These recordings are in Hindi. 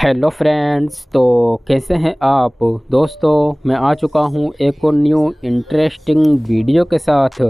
हेलो फ्रेंड्स तो कैसे हैं आप? दोस्तों, मैं आ चुका हूँ एक और न्यू इंटरेस्टिंग वीडियो के साथ।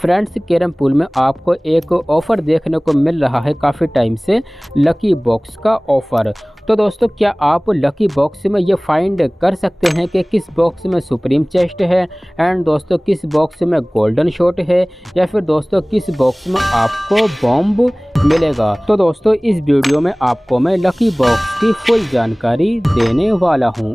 फ्रेंड्स कैरम पूल में आपको एक ऑफ़र देखने को मिल रहा है काफ़ी टाइम से लकी बॉक्स का ऑफ़र तो दोस्तों, क्या आप लकी बॉक्स में ये फाइंड कर सकते हैं कि किस बॉक्स में सुप्रीम चेस्ट है एंड दोस्तों, किस बॉक्स में गोल्डन शॉट है, या फिर दोस्तों, किस बॉक्स में आपको बॉम्ब मिलेगा। तो दोस्तों, इस वीडियो में आपको मैं लकी बॉक्स की फुल जानकारी देने वाला हूँ।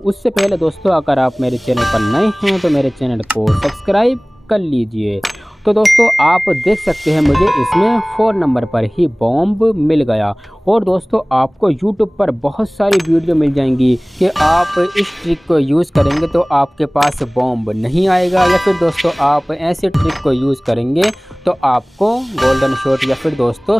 उससे पहले दोस्तों, अगर आप मेरे चैनल पर नए हैं तो मेरे चैनल को सब्सक्राइब कर लीजिए। तो दोस्तों, आप देख सकते हैं मुझे इसमें फ़ोर नंबर पर ही बॉम्ब मिल गया। और दोस्तों, आपको यूट्यूब पर बहुत सारी वीडियो मिल जाएँगी कि आप इस ट्रिक को यूज़ करेंगे तो आपके पास बॉम्ब नहीं आएगा या फिर दोस्तों, आप ऐसे ट्रिक को यूज़ करेंगे तो आपको गोल्डन शॉट या फिर दोस्तों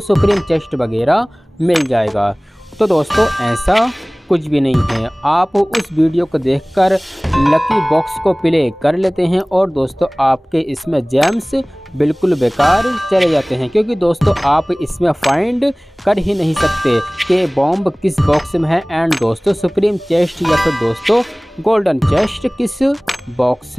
सुप्रीम चेस्ट वगैरह मिल जाएगा। तो दोस्तों, ऐसा कुछ भी नहीं है। आप उस वीडियो को देखकर लकी बॉक्स को प्ले कर लेते हैं और दोस्तों आपके इसमें जेम्स बिल्कुल बेकार चले जाते हैं, क्योंकि दोस्तों आप इसमें फाइंड कर ही नहीं सकते कि बॉम्ब किस बॉक्स में है। एंड दोस्तों सुप्रीम चेस्ट या फिर दोस्तों गोल्डन चेस्ट किस बॉक्स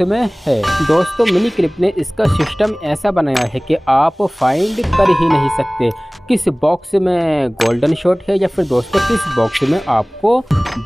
में है? दोस्तों मिनी क्लिप ने इसका सिस्टम ऐसा बनाया है कि आप फाइंड कर ही नहीं सकते। किस बॉक्स में गोल्डन शॉट है या फिर दोस्तों किस बॉक्स में आपको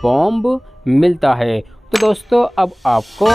बॉम्ब मिलता है? तो दोस्तों अब आपको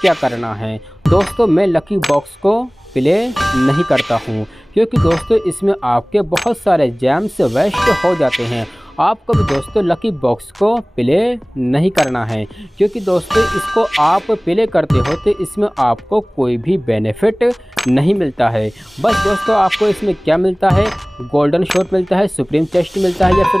क्या करना है? दोस्तों मैं लकी बॉक्स को प्ले नहीं करता हूँ, क्योंकि दोस्तों इसमें आपके बहुत सारे जैम्स वेस्ट हो जाते हैं। आपको भी दोस्तों लकी बॉक्स को प्ले नहीं करना है। क्योंकि दोस्तों इसको आप प्ले करते हो तो इसमें आपको कोई भी बेनिफिट नहीं मिलता है। बस दोस्तों आपको इसमें क्या मिलता है? गोल्डन शॉट मिलता है सुप्रीम चेस्ट मिलता है या फिर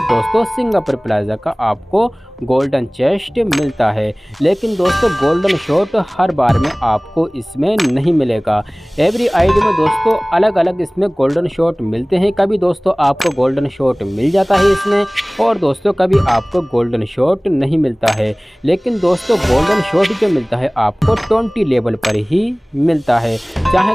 दोस्तों सिंगापुर प्लाजा का आपको गोल्डन चेस्ट मिलता है। लेकिन दोस्तों गोल्डन शॉट हर बार में आपको इसमें नहीं मिलेगा। एवरी आईडी में दोस्तों अलग अलग इसमें गोल्डन शॉट मिलते हैं। कभी दोस्तों आपको गोल्डन शॉट मिल जाता है इसमें। और दोस्तों, कभी आपको गोल्डन शॉट नहीं मिलता है। लेकिन दोस्तों गोल्डन शॉट जो मिलता है, आपको ट्वेंटी लेवल पर ही मिलता है। चाहे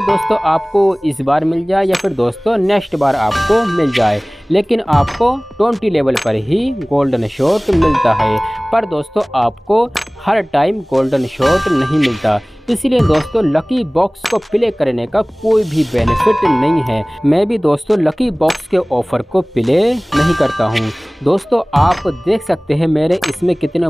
दोस्तों, आपको इस बार मिल जाए या फिर दोस्तों नेक्स्ट बार आपको मिल जाए, लेकिन आपको ट्वेंटी लेवल पर ही गोल्डन शॉट मिलता है। पर दोस्तों, आपको हर टाइम गोल्डन शॉट नहीं मिलता। इसलिए दोस्तों लकी बॉक्स को प्ले करने का कोई भी बेनिफिट नहीं है। मैं भी दोस्तों लकी बॉक्स के ऑफ़र को प्ले नहीं करता हूँ। दोस्तों, आप देख सकते हैं मेरे इसमें कितने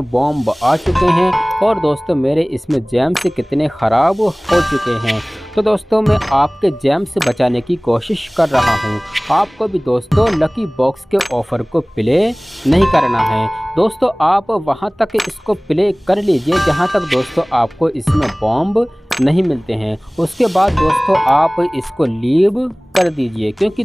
बॉम्ब आ चुके हैं और दोस्तों, मेरे इसमें जैम से कितने ख़राब हो चुके हैं। तो दोस्तों, मैं आपके जैम से बचाने की कोशिश कर रहा हूँ। आपको भी दोस्तों लकी बॉक्स के ऑफ़र को प्ले नहीं करना है। दोस्तों, आप वहाँ तक इसको प्ले कर लीजिए जहाँ तक दोस्तों, आपको इसमें बॉम्ब नहीं मिलते हैं। उसके बाद दोस्तों, आप इसको लीव कर दीजिए क्योंकि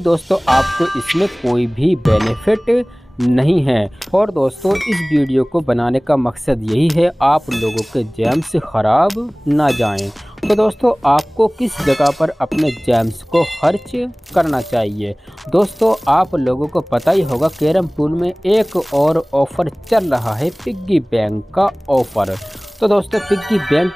दोस्तों, आपको इसमें कोई भी बेनिफिट नहीं है। और दोस्तों, इस वीडियो को बनाने का मकसद यही है, आप लोगों के जैम्स ख़राब ना जाएँ। तो दोस्तों, आपको किस जगह पर अपने जैम्स को खर्च करना चाहिए? दोस्तों, आप लोगों को पता ही होगा, कैरम पूल में एक और ऑफ़र चल रहा है, पिग्गी बैंक का ऑफ़र। तो दोस्तों पिग्गी बैंक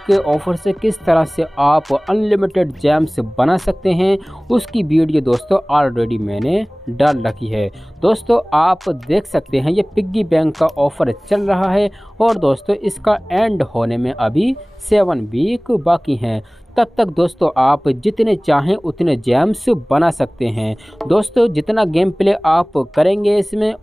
के ऑफ़र से किस तरह से आप अनलिमिटेड जैम्स बना सकते हैं, उसकी वीडियो दोस्तों ऑलरेडी मैंने डाल रखी है। दोस्तों, आप देख सकते हैं, ये पिग्गी बैंक का ऑफ़र चल रहा है और दोस्तों, इसका एंड होने में अभी सेवन वीक बाकी हैं। तब तक दोस्तों आप जितने चाहें उतने जैम्स बना सकते हैं। दोस्तों, जितना गेम प्ले आप करेंगे इसमें,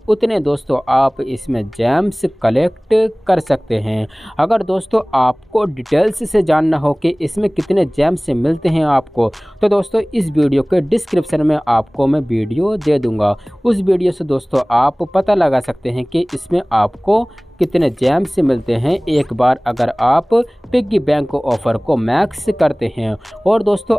उतने दोस्तों आप इसमें जैम्स कलेक्ट कर सकते हैं। अगर दोस्तों आपको डिटेल्स से जानना हो कि इसमें कितने जैम्स मिलते हैं आपको तो दोस्तों इस वीडियो के डिस्क्रिप्शन में आपको मैं वीडियो दे दूँगा। उस वीडियो से दोस्तों आप पता लगा सकते हैं कि इसमें आपको कितने जैम से मिलते हैं, एक बार अगर आप पिग्गी बैंक ऑफ़र को मैक्स करते हैं। और दोस्तों,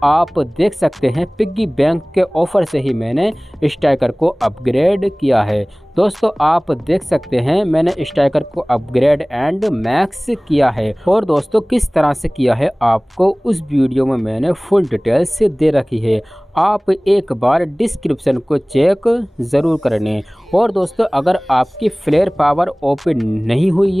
आप देख सकते हैं पिग्गी बैंक के ऑफ़र से ही मैंने स्ट्राइकर को अपग्रेड किया है। दोस्तों, आप देख सकते हैं मैंने स्ट्राइकर को अपग्रेड एंड मैक्स किया है। और दोस्तों, किस तरह से किया है, आपको उस वीडियो में मैंने फुल डिटेल्स दे रखी है। आप एक बार डिस्क्रिप्शन को चेक ज़रूर कर लें और दोस्तों, अगर आपकी फ्लेयर पावर ओपन नहीं हुई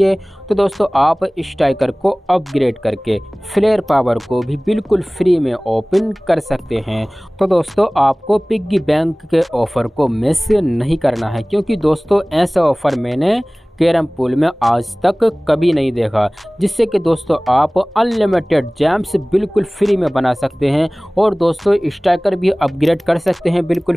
है तो दोस्तों, आप स्ट्राइकर को अपग्रेड करके फ्लेयर पावर को भी बिल्कुल फ्री में ओपन कर सकते हैं। तो दोस्तों, आपको पिग्गी बैंक के ऑफ़र को मिस नहीं करना है, क्योंकि दोस्तों, ऐसा ऑफ़र मैंने कैरम पूल में आज तक कभी नहीं देखा, जिससे कि दोस्तों आप अनलिमिटेड जैम्स बिल्कुल फ्री में बना सकते हैं और दोस्तों स्ट्राइकर भी अपग्रेड कर सकते हैं बिल्कुल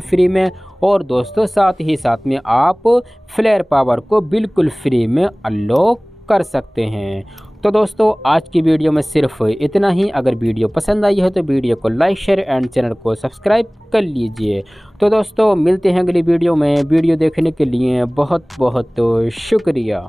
फ्री में और दोस्तों साथ ही साथ में आप फ्लेयर पावर को बिल्कुल फ्री में अनलॉक कर सकते हैं। तो दोस्तों, आज की वीडियो में सिर्फ़ इतना ही। अगर वीडियो पसंद आई है तो वीडियो को लाइक, शेयर एंड चैनल को सब्सक्राइब कर लीजिए। तो दोस्तों, मिलते हैं अगली वीडियो में। वीडियो देखने के लिए बहुत बहुत शुक्रिया।